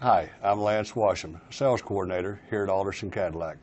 Hi, I'm Lance Washam, Sales Coordinator here at Alderson Cadillac.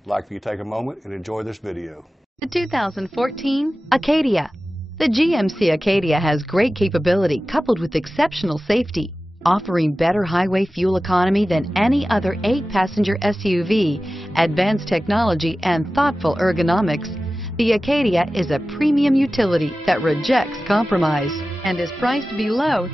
I'd like for you to take a moment and enjoy this video. The 2014 Acadia. The GMC Acadia has great capability coupled with exceptional safety, offering better highway fuel economy than any other eight-passenger SUV, advanced technology, and thoughtful ergonomics. The Acadia is a premium utility that rejects compromise and is priced below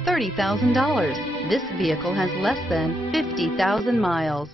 $30,000. This vehicle has less than 50,000 miles.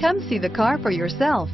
Come see the car for yourself.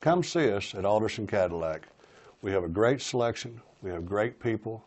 Come see us at Alderson Cadillac. We have a great selection, we have great people,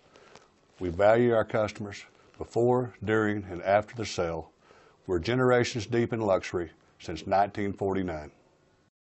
we value our customers before, during, and after the sale. We're generations deep in luxury since 1949.